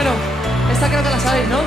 Bueno, esta creo que la sabéis, ¿no?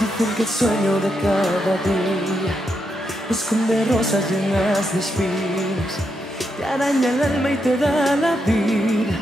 Dicen que el sueño de cada día esconde rosas llenas de espinas, te araña el alma y te da la vida.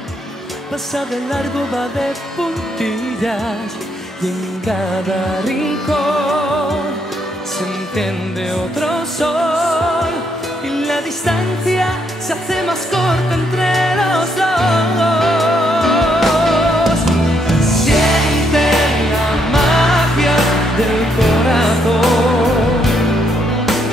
Pasa de largo, va de puntillas y en cada rincón se enciende corta entre los dos.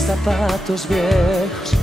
Zapatos viejos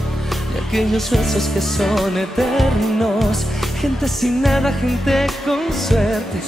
y aquellos besos que son eternos. Gente sin nada, gente con suerte.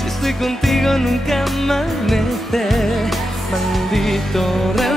Si estoy contigo nunca amanece. Maldito reloj,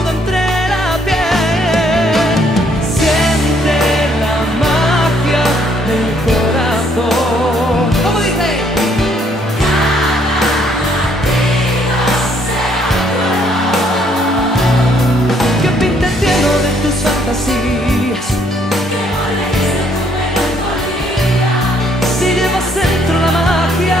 Lleva centro la magia.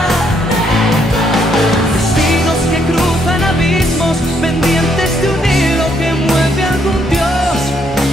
Destinos que cruzan abismos, pendientes de un hilo que mueve algún dios.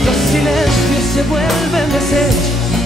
Los silencios se vuelven deseos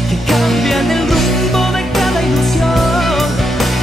que cambian el rumbo de cada ilusión.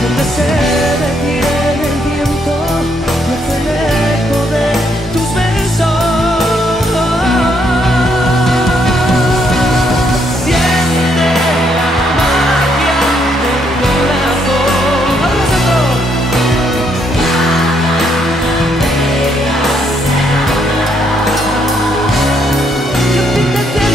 ¿Dónde se detiene?